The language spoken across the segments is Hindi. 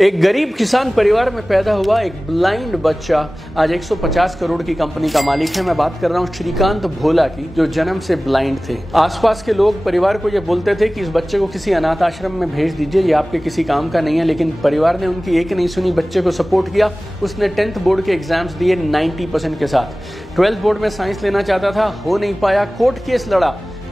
एक गरीब किसान परिवार में पैदा हुआ एक ब्लाइंड बच्चा। आज 150 करोड़ की कंपनी का मालिक है। मैं बात कर रहा हूँ श्रीकांत भोला की, जो जन्म से ब्लाइंड थे। आसपास के लोग परिवार को ये बोलते थे कि इस बच्चे को किसी अनाथ आश्रम में भेज दीजिए, ये आपके किसी काम का नहीं है। लेकिन परिवार ने उनकी एक नहीं सुनी, बच्चे को सपोर्ट किया। उसने टेंथ बोर्ड के एग्ज़ाम्स दिए 90 परसेंट के साथ। ट्वेल्थ बोर्ड में साइंस लेना चाहता था, हो नहीं पाया। कोर्ट केस लड़ा।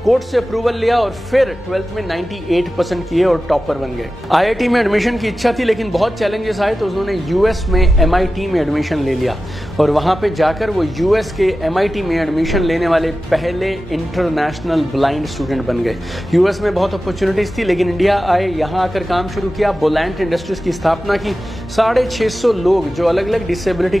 कोर्ट से अप्रूवल लिया और फिर ट्वेल्थ में 98 परसेंट किए और टॉपर बन गए। आईआईटी में एडमिशन की इच्छा थी, लेकिन बहुत चैलेंजेस आए तो उन्होंने यूएस में एमआईटी में एडमिशन ले लिया। और वहाँ पे जाकर वो यूएस के एमआईटी में एडमिशन लेने वाले पहले इंटरनेशनल ब्लाइंड स्टूडेंट बन गए। यूएस में बहुत अपॉर्चुनिटीज़ थी, लेकिन इंडिया आए, यहाँ आकर काम शुरू किया बोलैंड इंडस्ट्रीज़ की स्थापना की। साढ़े छह सौ लोग जो अलग अलग डिसेबिलिटी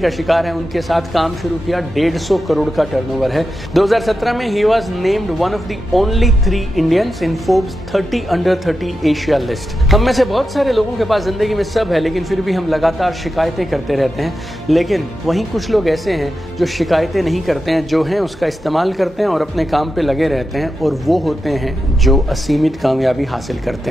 का शिकार है, उनके साथ काम शुरू किया। डेढ़ सौ करोड़ का टर्नओवर है। 2017 में ही was named one of the only three Indians in Forbes 30 under 30 Asia list हम में से बहुत सारे लोगों के पास ज़िंदगी में सब है, लेकिन फिर भी हम लगातार शिकायतें करते रहते हैं। लेकिन वहीं कुछ लोग ऐसे हैं जो शिकायतें नहीं करते हैं, जो हैं उसका इस्तेमाल करते हैं और अपने काम पे लगे रहते हैं और वो होते हैं जो असीमित कामयाबी हासिल करते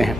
हैं।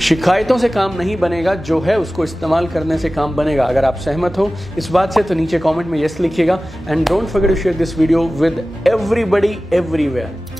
शिकायतों से काम नहीं बनेगा, जो है उसको इस्तेमाल करने से काम बनेगा। अगर आप सहमत हो, इस बात से तो नीचे कमेंट में यस लिखिएगा। And don't forget to share this video with everybody everywhere